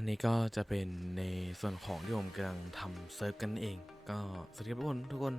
อันนี้ก็จะเป็นในส่วนของที่ผมกำลังทำเซิร์ฟกันเอง ก็สวัสดีครับทุกคนทุกคน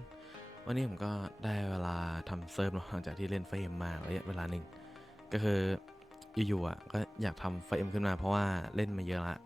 วันนี้ผมก็ได้เวลาทำเซิร์ฟเนาะหลังจากที่เล่นไฟเอ็มมาระยะเวลาหนึ่ง ก็คืออยู่ๆอะก็อยากทำไฟเอ็มขึ้นมาเพราะว่าเล่นมาเยอะละ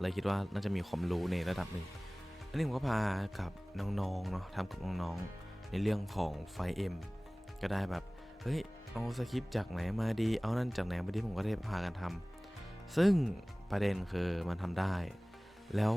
เลยคิดว่าน่าจะมีความรู้ในระดับหนึ่งอันนี้ผมก็พากับน้องๆเนาะทำกับน้องๆในเรื่องของไฟเอ็มก็ได้แบบเฮ้ยเอาสคริปต์จากไหนมาดีเอานั่นจากไหนมาดีผมก็ได้พากันทำซึ่ง ประเด็นคือมันทำได้ แล้ว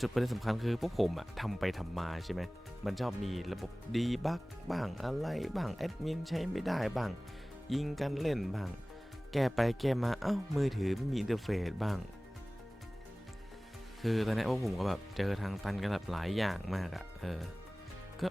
จุดประเด็นสำคัญคือพวกผมอะทำไปทำมาใช่ไหมมันชอบมีระบบดีบักบ้างอะไรบ้างแอดมินใช้ไม่ได้บ้าง ยิงกันเล่นบ้าง แก้ไปแก้มาเอ้ามือถือไม่มีอินเทอร์เฟซบ้าง คือตอนนี้พวกผมก็แบบเจอทางตันกันแบบหลายอย่างมากอะเออ ก็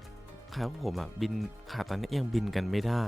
ขาพวกผมอะบินขาตอนนี้ยังบินกันไม่ได้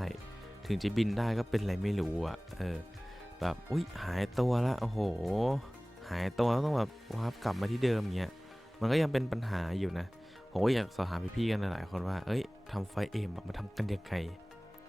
ถึงจะบินได้ก็เป็นอะไรไม่รู้อะเออ แบบอุ้ยหายตัวแล้วโอ้โห หายตัวแล้วต้องแบบวาร์ปกลับมาที่เดิมเงี้ยมันก็ยังเป็นปัญหาอยู่นะผมก็อยากสอบถามพี่ๆกันหลายๆคนว่าเอ้ยทำไฟเอ็มมาทำกันยังไง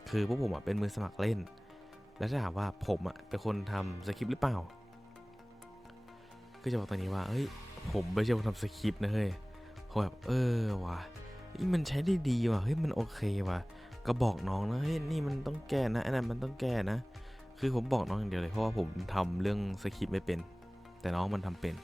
คือพวกผมอะเป็นมือสมัครเล่น แล้วถ้าถามว่าผมอะเป็นคนทำสคริปต์หรือเปล่า ก็จะบอกตอนนี้ว่าเอ้ยผมไม่ใช่คนทำสคริปต์นะเฮ้ยผมแบบเออว่ะมันใช้ได้ดีว่ะเฮ้ยมันโอเคว่ะก็บอกน้องนะเฮ้ยนี่มันต้องแก้นะอ้นั่นมันต้องแก้นะ คือผมบอกน้องอย่างเดียวเลยเพราะว่าผมทำเรื่องสคริปต์ไม่เป็น แต่น้องมันทำเป็น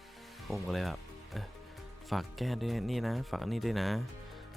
ผมก็เลยแบบฝากแก้ด้วยนี่นะ ฝากนนี้ด้วยนะ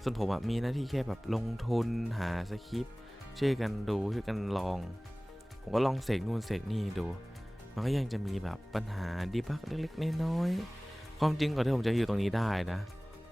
ส่วนผมอะมีหน้าที่แค่แบบลงทุนหาสคริปต์ช่วยกันดูช่วยกันลอง ผมก็ลองเสกนู่นเสกนี่ดู มันก็ยังจะมีแบบปัญหาดีบักเล็กๆน้อยๆความจริงก่อนที่ผมจะอยู่ตรงนี้ได้นะ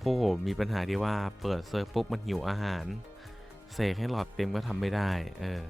พวกผมมีปัญหาที่ว่าเปิดเซิร์ฟปุ๊บมันหิวอาหารเสกให้หลอดเต็มก็ทำไม่ได้ เออ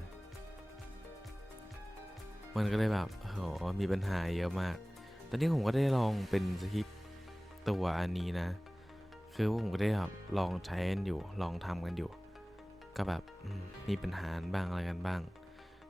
มันก็เลยแบบโหมีปัญหาเยอะมาก ตอนนี้ผมก็ได้ลองเป็นสคริปต์ตัวอันนี้นะ คือผมก็ได้แบบลองใช้กันอยู่ ลองทำกันอยู่ ก็แบบมีปัญหาบ้างอะไรกันบ้าง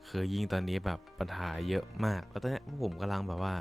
คือยิ่งตอนนี้แบบปัญหาเยอะมาก แล้วตอนนี้ผมกำลังแบบว่า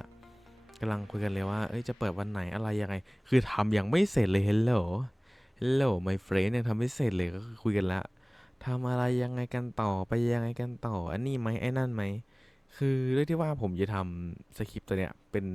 กำลังคุยกันเลยว่า เอ้ย จะเปิดวันไหนอะไรยังไง คือทำยังไม่เสร็จเลย hello hello my friend ยังทำไม่เสร็จเลยก็คือคุยกันละทำอะไรยังไงกันต่อไปยังไงกันต่อ อันนี้ไหมไอ้นั่นไหม คือเรื่องที่ว่าผมจะทำสคริปต์ตัวเนี้ยเป็น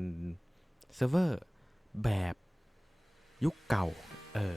เซิร์ฟเวอร์แบบยุคเก่า เออ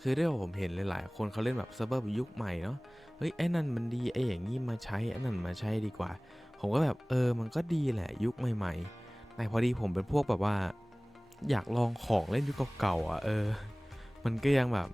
คือเรื่องผมเห็นหลายๆคนเขาเล่นแบบเซิร์ฟเวอร์ยุคใหม่เนาะ เฮ้ยไอ้นั่นมันดีไอ้อย่างงี้มาใช้ไอ้นั่นมาใช้ดีกว่า ผมก็แบบเออมันก็ดีแหละยุคใหม่ๆ แต่พอดีผมเป็นพวกแบบว่า อยากลองของเล่นยุคเก่าๆอะเออ มันก็ยังแบบ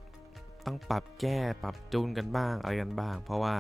ต้องปรับแก้ปรับจูนกันบ้างอะไรกันบ้าง เพราะว่า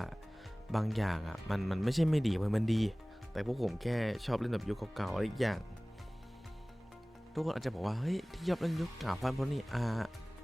บางอย่างอะมันมันไม่ใช่ไม่ดีมันมันดี แต่พวกผมแค่ชอบเล่นแบบยุคเก่าๆอะไรอีกอย่าง ทุกคนอาจจะบอกว่าเฮ้ยที่ชอบเล่นยุคเก่าเพราะเพราะนี่อา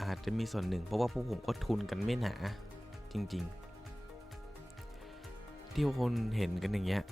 อาจจะมีส่วนหนึ่ง เพราะว่าพวกผมก็ทุนกันไม่หนาจริง ๆ ที่พวกคนเห็นกันอย่างเงี้ย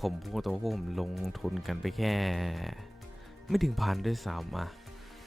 ผมพูดตรงว่าพวกผมลงทุนกันไปแค่ ไม่ถึงพันด้วยซ้ำอะ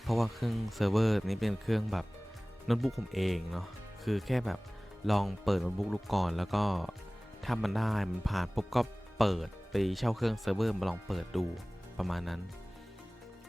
เพราะว่าเครื่องเซิร์ฟเวอร์นี้เป็นเครื่องแบบโน้ตบุ๊กผมเองเนาะคือแค่แบบลองเปิดโน้ตบุ๊กดูก่อนแล้วก็ ถ้ามันได้มันผ่านปุ๊บก็เปิดไปเช่าเครื่องเซิร์ฟเวอร์มาลองเปิดดูประมาณนั้น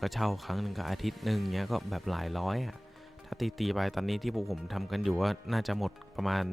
ก็เช่าครั้งหนึ่งก็อาทิตย์หนึ่งเงี้ยก็แบบหลายร้อยอะถ้าตีตีไปตอนนี้ที่พวกผมทำกันอยู่ว่าน่าจะหมดประมาณ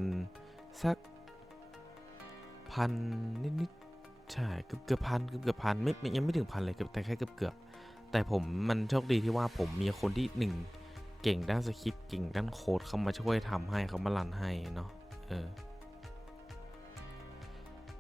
สักพันนิดๆใช่เกือบเกือบพันเกือบเกือบพันไม่ยังไม่ถึงพันเลยเกือบแต่แค่เกือบเกือบแต่ผมมันโชคดีที่ว่าผมมีคนที่หนึ่งเก่งด้านสคริปต์เก่งด้านโค้ดเขามาช่วยทำให้เขามารันให้เนาะเออ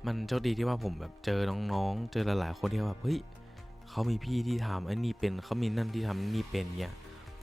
มันโชคดีที่ว่าผมแบบเจอน้องๆ เจอหลายๆคนที่แบบเฮ้ยเขามีพี่ที่ทำไอ้นี่เป็นเขามีนั่นที่ทำนี่เป็นเนี่ย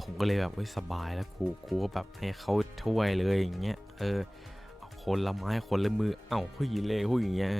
ผมก็เลยแบบเฮ้ยสบายแล้วกูกูก็แบบให้เขาช่วยเลยอย่างเงี้ยเออคนละไม้คนละมือเอ้าผู้หญิงเลยผู้หญิงเงี้ย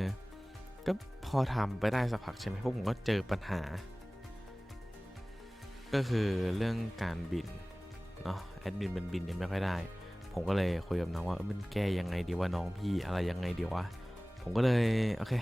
ก็พอทำไปได้สักพักใช่ไหมพวกผมก็เจอปัญหา ก็คือเรื่องการบินเนาะแอดมินมันบินยังไม่ค่อยได้ ผมก็เลยคุยกับน้องว่าเอ้ยมันแก้ยังไงดีว่าน้องพี่อะไรยังไงดีวะ ผมก็เลย โอเค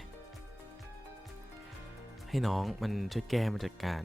ให้น้องมันช่วยแก้มันจัดการ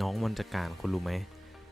น้องมันจัดการคุณรู้ไหม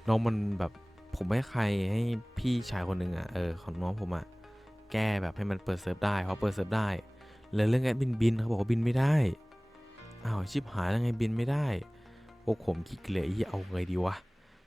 น้องมันแบบผมให้ใครให้พี่ชายคนหนึ่งอะเออของน้องผมอะแก้แบบให้มันเปิดเซิร์ฟได้เพราะเปิดเซิร์ฟได้แล้วเรื่องแอดบินบินเขาบอกว่าบินไม่ได้อ้าวชิบหายแล้วไงบินไม่ได้พวกผมคิดเลยไอ้เอาไงดีวะ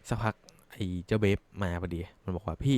สักพักไอ้เจ้าเบฟมาพอดี มันบอกว่าพี่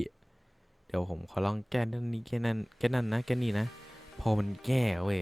เดี๋ยวผมขอลองแก้นั่นนี้แก้นั่นแก้นั่นนะแก้นี่นะ พอมันแก้เว้ย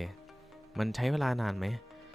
มันใช้เวลานานไหม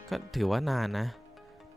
ก็ถือว่านานนะ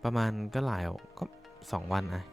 ประมาณก็หลายก็สองวันอะ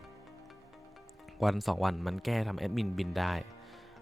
วันสองวันมันแก้ทำแอดมินบินได้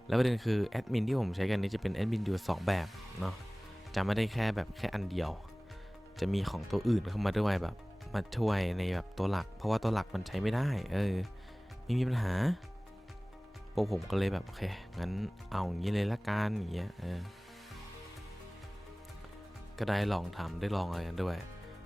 แล้วประเด็นคือแอดมินที่ผมใช้กันนี้จะเป็นแอดมินอยู่สองแบบเนาะจะไม่ได้แค่แบบแค่อันเดียว จะมีของตัวอื่นเข้ามาด้วยแบบมาช่วยในแบบตัวหลัก เพราะว่าตัวหลักมันใช้ไม่ได้ เออ ไม่มีปัญหาพวกผมก็เลยแบบโอเคงั้นเอาอย่างนี้เลยละกันอย่างเงี้ยเออ ก็ได้ลองทำได้ลองอะไรกันด้วย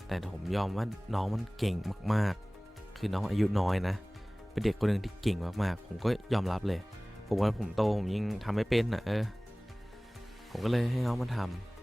แต่ผมยอมว่าน้องมันเก่งมากๆ คือน้องอายุน้อยนะ เป็นเด็กคนหนึ่งที่เก่งมากๆ ผมก็ยอมรับเลย ผมว่าผมโตผมยังทำไม่เป็นอะเออ ผมก็เลยให้น้องมาท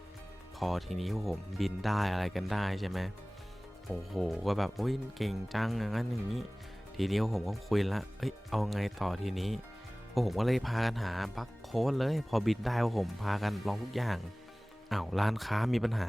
ำพอทีนี้พวกผมบินได้อะไรกันได้ใช่ไหมโอ้โห ก็แบบโอ้ยเก่งจังอย่างนั้นอย่างนี้ ทีนี้ผมก็คุยละ เอ้ย เอาไงต่อทีนี้พวกผมก็เลยพากันหาบั๊กโค้ดเลย พอบินได้พวกผมพากันลองทุกอย่าง อ้าวร้านค้ามีปัญหา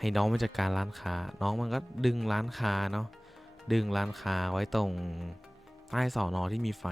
ให้น้องมาจัดการร้านค้า น้องมันก็ดึงร้านค้าเนาะดึงร้านค้าไว้ตรงใต้สอนอที่มีไฟ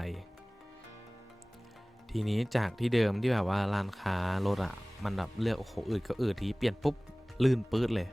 ทีนี้จากที่เดิมที่แบบว่าร้านค้ารถอะมันแบบเลือกโอ้โหอืดก็อืดทีเปลี่ยนปุ๊บลื่นปื๊ดเลย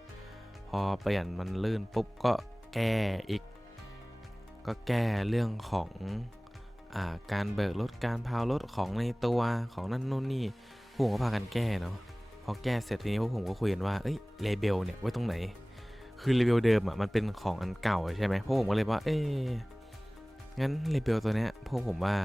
พอเปลี่ยนมันลื่นปุ๊บก็แก้อีก ก็แก้เรื่องของอ่าการเบิกรถการพาวรถของในตัวของนั่นนู่นนี่พวกก็พากันแก้เนาะ อแก้เสร็จทีนี้พวกผมก็คุยกันว่าเอ้ยเลเบลเนี่ยไว้ตรงไหน คือเลเบลเดิมอะมันเป็นของอันเก่าใช่ไหมพวกผมก็เลยว่าเอ๊งั้นเลเบลตัวเนี้ยพวกผมว่า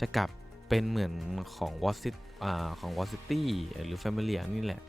จะกลับเป็นเหมือนของวอซิตอ่าของวอซิตี้หรือแฟมิเลียนี่แหละ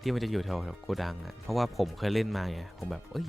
ที่มันจะอยู่แถวแถวโกดังอะเพราะว่าผมเคยเล่นมาไงผมแบบเอ้ย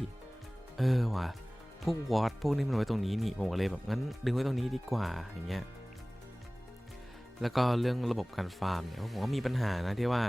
เออว่ะพวกวอตพวกนี้มันไว้ตรงนี้นี่ผมก็เลยแบบงั้นดึงไว้ตรงนี้ดีกว่าอย่างเงี้ยแล้วก็เรื่องระบบการฟาร์มเนี่ยผมก็มีปัญหานะที่ว่า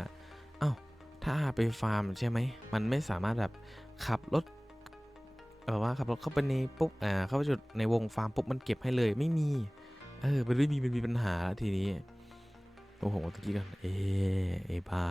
เอ้าถ้าไปฟาร์มใช่ไหม มันไม่สามารถแบบขับรถแบบว่าขับรถเข้าไปในปุ๊บ อ่า เข้าไปจุดในวงฟาร์มปุ๊บมันเก็บให้เลยไม่มี เออมันไม่มีมันมีปัญหาแล้วทีนี้โอ้โหตะกี้กันเอ๊ะไอ้บ้า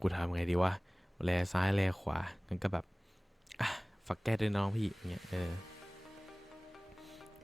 กูทำไงดีวะ แลซ้ายแลขวางั้นก็แบบอะฝักแก้ด้วยน้องพี่เงี้ย เออ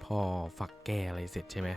พอฝักแก้อะไรเสร็จใช่ไหม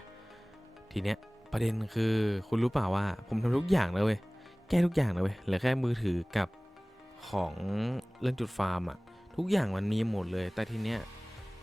ทีเนี้ยประเด็นคือคุณรู้เปล่าว่า ผมทำทุกอย่างเลยเว้ย แก้ทุกอย่างเลยเว้ยเหลือแค่มือถือกับของเรื่องจุดฟาร์มอะทุกอย่างมันมีหมดเลย แต่ทีเนี้ย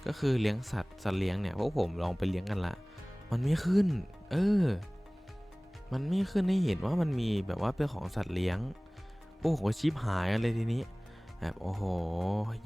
ก็คือเลี้ยงสัตว์สัตว์เลี้ยงเนี่ยพวกผมลองไปเลี้ยงกันละ มันไม่ขึ้น เออ มันไม่ขึ้นให้เห็นว่ามันมีแบบว่าเป็นของสัตว์เลี้ยงพวกผมก็ชิบหายกันเลยทีนี้แบบโอ้โห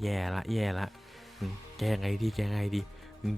แย่ละแย่ละแกไงดีแกไงดี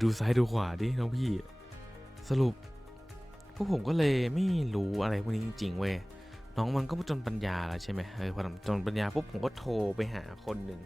ดูซ้ายดูขวาดิน้องพี่ สรุปพวกผมก็เลยไม่รู้อะไรพวกนี้จริงๆเว้ย น้องมันก็จนปัญญาแล้วใช่ไหมเออพอจนปัญญาปุ๊บผมก็โทรไปหาคนหนึ่ง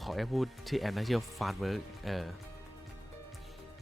ขอให้พูดชื่อแอปนะชื่อฟาดเวิร์กเออ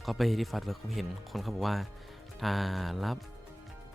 ก็ไปที่ฟาดเวิร์กผมเห็นคนเขาบอกว่าถ้ารับ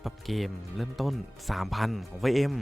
ปรับเกมเริ่มต้น 3,000 ของไฟเอ็ม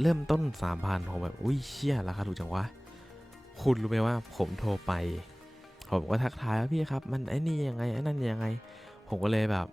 เริ่มต้น 3,000ผมแบบอุ้ยเชี่ยราคาถูกจังวะคุณรู้ไหมว่าผมโทรไป ผมก็ทักทายว่าพี่ครับ มันไอ้นี่ยังไงไอ้นั่นยังไง ผมก็เลยแบบ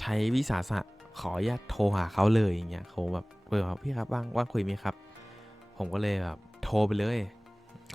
ใช้วิสาสะ ขออนุญาตโทรหาเขาเลยอย่างเงี้ยเขาแบบเออพี่ครับว่างว่างคุยไหมครับ ผมก็เลยแบบโทรไปเลย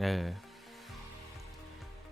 เออ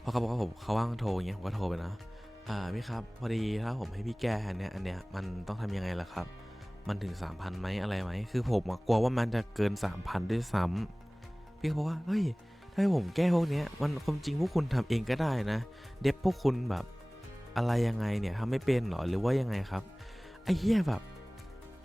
พอเขาบอกว่าผมเขาว่างโทรอย่างเงี้ยผมก็โทรไปนะอ่าพี่ครับ พอดีถ้าผมให้พี่แก้อันเนี้ยอันเนี้ยมันต้องทำยังไงล่ะครับ มันถึงสามพันไหมอะไรไหมคือผมกลัวว่ามันจะเกินสามพันด้วยซ้ำพี่เขาบอกว่าเฮ้ยถ้าให้ผมแก้พวกเนี้ยมันความจริงพวกคุณทำเองก็ได้นะ เด็บพวกคุณแบบอะไรยังไงเนี่ยทำไม่เป็นหรอหรือว่ายังไงครับ ไอ้เหี้ยแบบ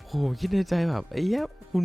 โหคิดในใจแบบไอ้เหี้ยคุณ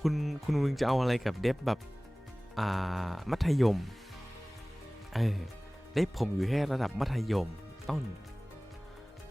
คุณคุณมึงจะเอาอะไรกับเดฟแบบอ่ามัธยมเออเดฟผมอยู่แค่ระดับมัธยมต้น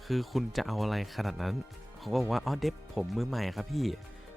คือคุณจะเอาอะไรขนาดนั้นเขาก็บอกว่าอ๋อเดฟผมมือใหม่ครับพี่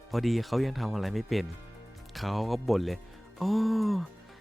พอดีเขายังทำอะไรไม่เป็นเขาก็บ่นเลยอ๋อ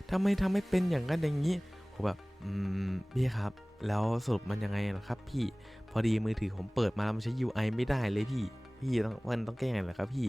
ทำไมทำไม่เป็นอย่างนั้นอย่างนี้ผมแบบอืมพี่ครับ แล้วสรุปมันยังไงล่ะครับ พี่ พอดีมือถือผมเปิดมาแล้วมันใช้ UI ไม่ได้เลยพี่ พี่ต้องมันต้องแก้ไงล่ะครับพี่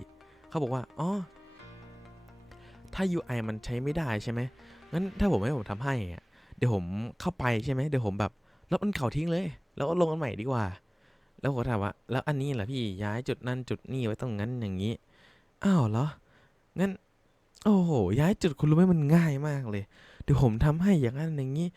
เขาบอกว่าอ๋อถ้า UI มันใช้ไม่ได้ใช่ไหมงั้นถ้าผมให้ผมทำให้เดี๋ยวผมเข้าไปใช่ไหมเดี๋ยวผมแบบลบอันเก่าทิ้งเลย แล้วก็ลงอันใหม่ดีกว่า แล้วผมก็ถามว่า แล้วอันนี้ล่ะพี่ย้ายจุดนั่นจุดนี่ไว้ตรงนั้นอย่างนี้อ้าวเหรองั้นโอ้โหย้ายจุดคุณรู้ไหมมันง่ายมากเลย เดี๋ยวผมทำให้อย่างนั้นอย่างนี้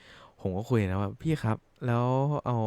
ผมก็คุยนะว่าพี่ครับ แล้วเอา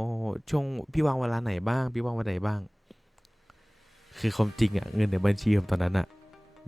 ช่วงพี่วางเวลาไหนบ้าง พี่วางวันไหนบ้าง คือความจริงอะเงินในบัญชีผมตอนนั้นอะ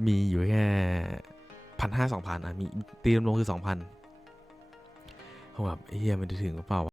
มีอยู่แค่พันห้าสองพันอะมีตีรวมๆคือสองพันผมแบบเฮียมันจะถึงหรือเปล่า